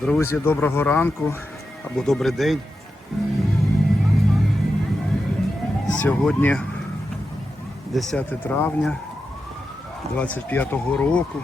Друзі, доброго ранку або добрий день. Сьогодні 10 травня 25-го року.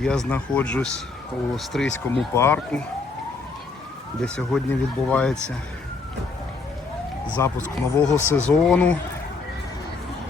Я знаходжусь у Стрийському парку, де сьогодні відбувається запуск нового сезону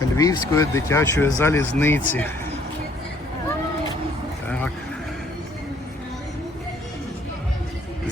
Львівської дитячої залізниці.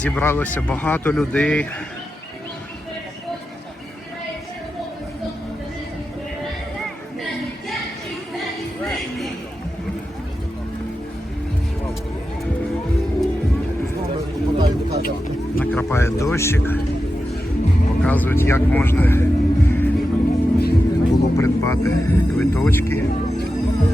Зібралося багато людей.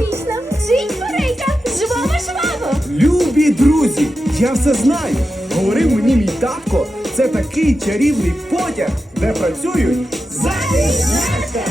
Зустрічна? Вчить корейка, жваво шваво. Любі друзі, я все знаю. Говорив мені мій татко, це такий чарівний потяг, де працюють Залізняка!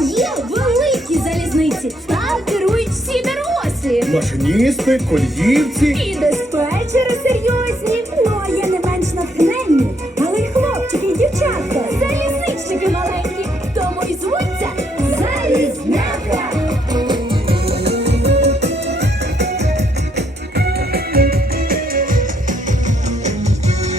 Є великі залізниці. Там керують всі дорослі. машиністи, коліївці. І диспетчери серйозні.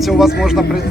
Це у вас можна при...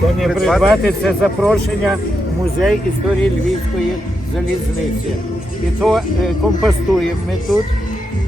Це Придбати? це запрошення в музей історії Львівської залізниці. І то е, компостуємо ми тут.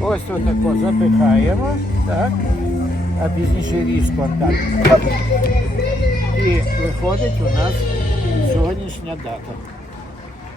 Ось отако запихаємо, так, а пізніше різком так. І виходить у нас сьогоднішня дата.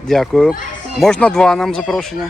Дякую. Можна два нам запрошення?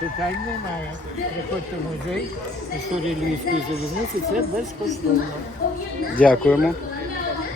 Питань немає. Приходьте в музей історії Львівської залізниці, це безкоштовно. Дякуємо.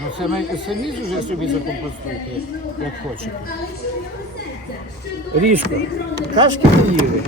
Ну це ми самі вже собі закомпостуйте, як хочете. Ріжко, кашки не їли.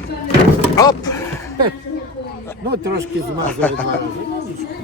Оп! Ну, трошки змазали.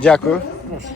Дякую. Наші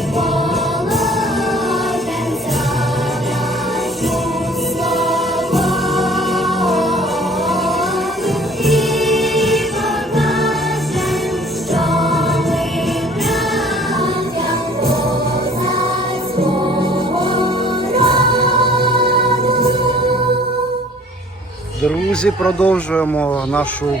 Друзі, продовжуємо нашу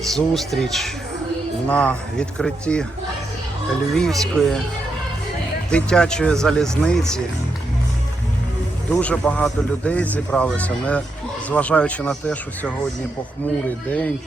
зустріч на відкритті Львівської дитячої залізниці. Дуже багато людей зібралося, не зважаючи на те, що сьогодні похмурий день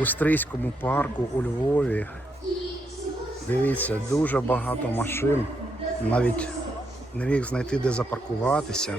у Стрийському парку у Львові. Дивіться, дуже багато машин. Навіть не міг знайти, де запаркуватися.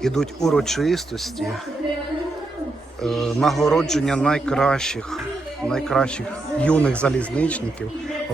Ідуть урочистості, е, нагородження найкращих, найкращих юних залізничників.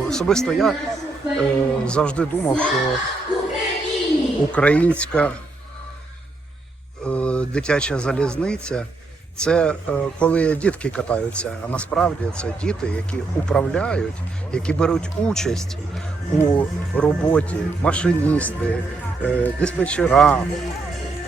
Особисто я е, завжди думав, що українська е, дитяча залізниця це коли дітки катаються, а насправді це діти, які управляють, які беруть участь у роботі, машиністи, диспетчера,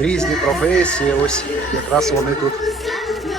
різні професії. Ось якраз вони тут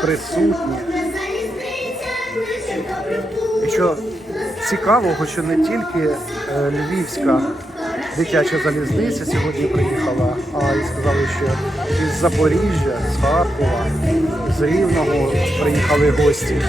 присутні. І що цікавого, що не тільки е, львівська дитяча залізниця сьогодні приїхала, а й сказали, що із Запоріжжя, з Харкова, з Рівного приїхали гості.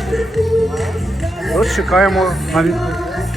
Тож чекаємо на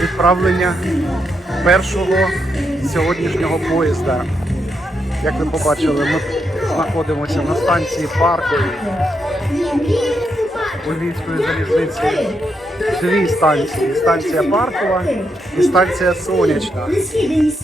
відправлення першого сьогоднішнього поїзда. Як ви побачили, ми знаходимося на станції Паркові у Львівської залізниці. Дві станції: станція Паркова і станція Сонячна.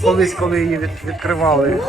Колись, коли її від- відкривали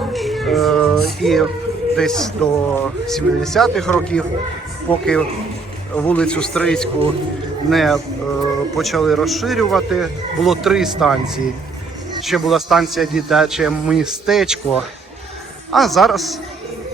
е, і десь до 70-х років, поки вулицю Стрийську не е, почали розширювати, було три станції. Ще була станція дитяче містечко. А зараз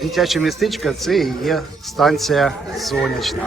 дитяче містечко це і є станція Сонячна.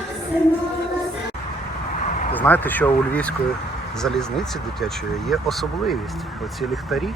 Знаєте, що у Львівської залізниці дитячої є особливість. Оці ліхтарі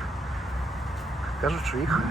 кажуть, що їх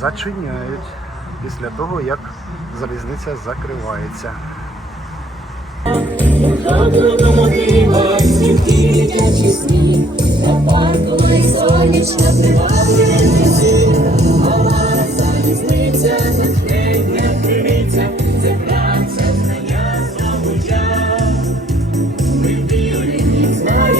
зачиняють після того, як залізниця закривається. Львівська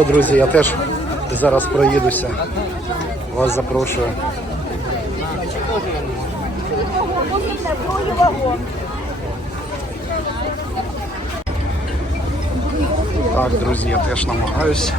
що, друзі, я теж зараз проїдуся. Вас запрошую. Так, друзі, я теж намагаюсь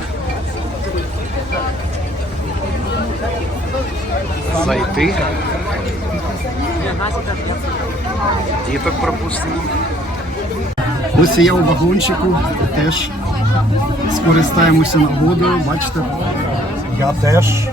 зайти. Діток пропустимо. Ось я у вагончику теж скористаємося нагодою. Бачите, я теж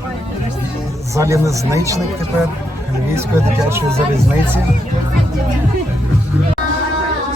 залізничник тепер Львівської дитячої залізниці.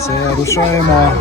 Це рушаємо.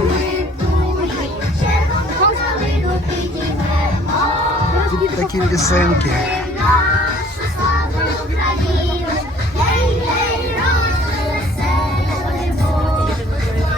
Тут такі пісеньки.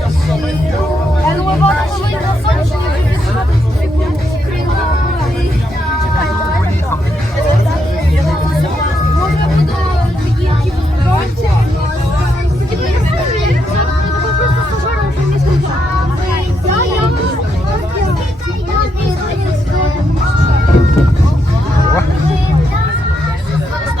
Я вперше їду на дитячій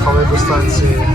доїхали до станції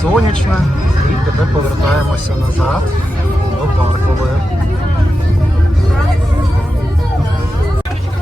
Сонячна і тепер повертаємося назад до Паркової.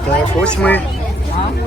Так, ось ми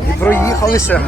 і проїхалися.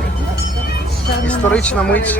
Історична мить.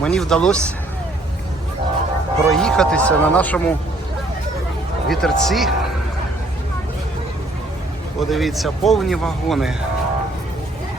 Мені вдалося проїхатися на нашому вітерці. Подивіться, повні вагони.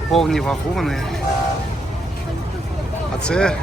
Повні вагони. А це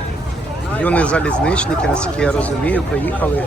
юні залізничники, наскільки я розумію, приїхали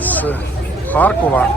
з Харкова.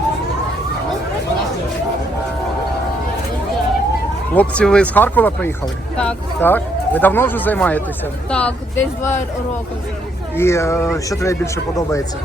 Хлопці, ви з Харкова приїхали? Так, Так? Ви давно вже займаєтеся? так, десь два роки вже. І е, що тобі більше подобається?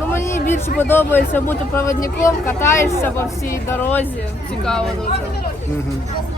Ну мені більше подобається бути проводником, катаєшся по всій дорозі. Цікаво дуже.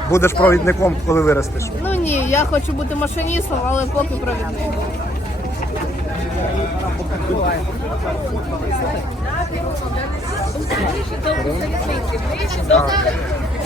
Будеш провідником, коли виростеш. Ну ні, я хочу бути машиністом, але поки провідник. Так.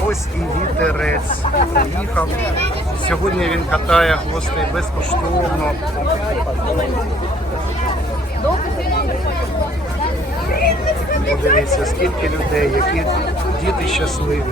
Ось і вітерець приїхав. Сьогодні він катає гостей безкоштовно. Подивіться, скільки людей, які діти щасливі.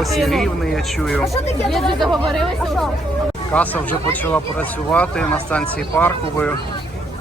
Ось і рівне я чую. Ви договорилися вже? Каса вже почала працювати на станції паркової.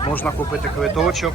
Можна купити квиточок.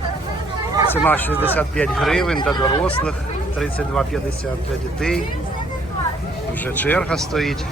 Ціна 65 гривень для дорослих, 32,50 для дітей. Вже черга стоїть.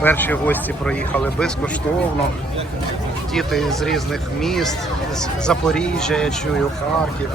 Перші гості проїхали безкоштовно. Діти з різних міст, з Запоріжжя, я чую, Харків,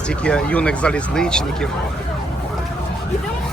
стільки юних залізничників.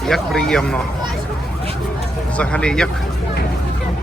Як приємно. Взагалі, як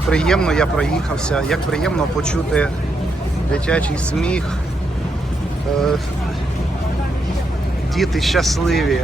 приємно я проїхався, як приємно почути дитячий сміх. Е, Діти щасливі,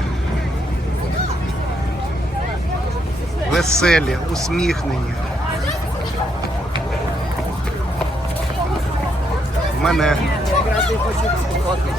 веселі, усміхнені. У мене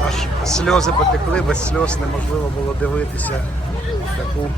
аж сльози потекли, без сльоз неможливо було дивитися таку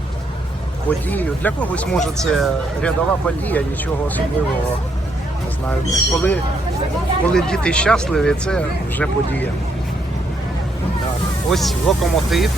подію. Для когось може це рядова подія, нічого особливого. Не знаю. Коли, коли діти щасливі, це вже подія. Так. Ось локомотив.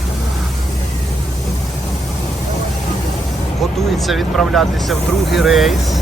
Готується відправлятися в другий рейс.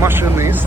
Машинист.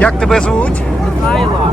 Як тебе звуть? Михайло,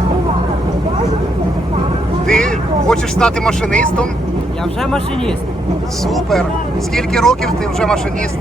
Ти хочеш стати машинистом? я вже машиніст. Супер! Скільки років ти вже машиніст?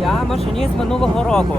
Я машиніст минулого року.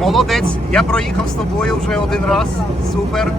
Молодець, я проїхав з тобою вже один раз. Супер.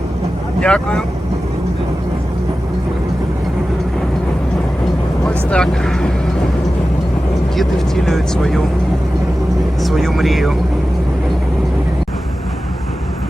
Дякую. Ось так. Діти втілюють свою, свою мрію.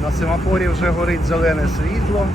На семафорі вже горить зелене світло.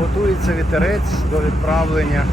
Готується вітерець до відправлення.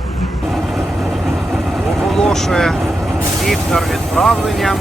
Оголошує диктор відправлення.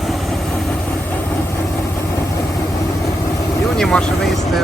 Юні машинисти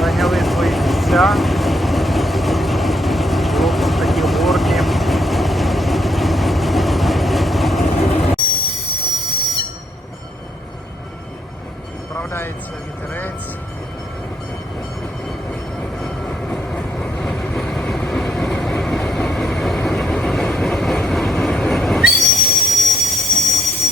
зайняли свої місця. Такі горки. Відправляється вітерець.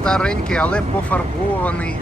Старенький, але пофарбований,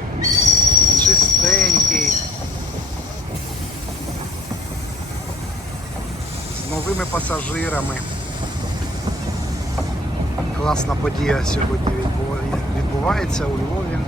чистенький. З новими пасажирами. Класна подія сьогодні відбувається у Львові.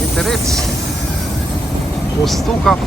Вітерець постукав.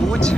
Путь.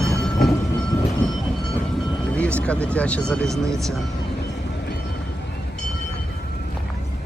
Львівська дитяча залізниця.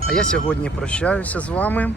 А я сьогодні прощаюся з вами.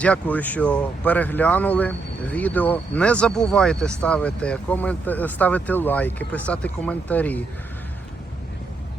Дякую, що переглянули відео. Не забувайте ставити, комент... ставити лайки, писати коментарі.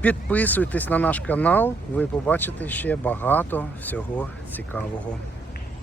Підписуйтесь на наш канал, ви побачите ще багато всього цікавого.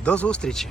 До зустрічі!